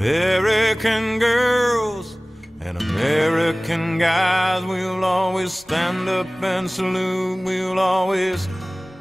American girls and American guys, we'll always stand up and salute. We'll always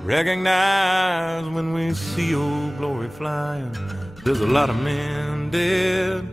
recognize when we see old glory flying. There's a lot of men dead,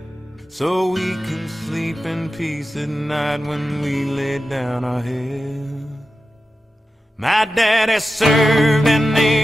so we can sleep in peace at night when we lay down our head. My daddy served in the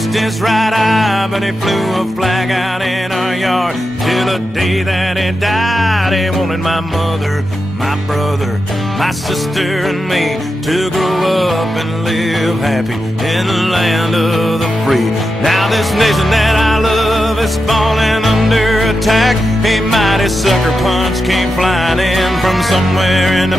lost his right eye, but he flew a flag out in our yard. Till the day that he died, he wanted my mother, my brother, my sister, and me to grow up and live happy in the land of the free. Now this nation that I love is falling under attack. A mighty sucker punch came flying in from somewhere in the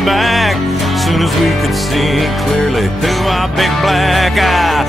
back soon as we could see clearly through our big black eye,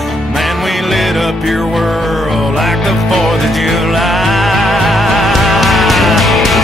up your world like the 4th of July.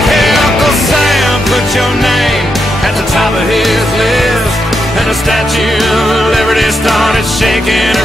Hey, Uncle Sam, put your name at the top of his list. And the Statue of Liberty started shaking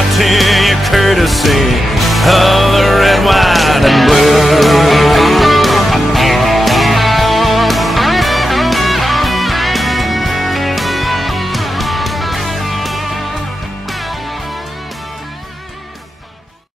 to your courtesy of the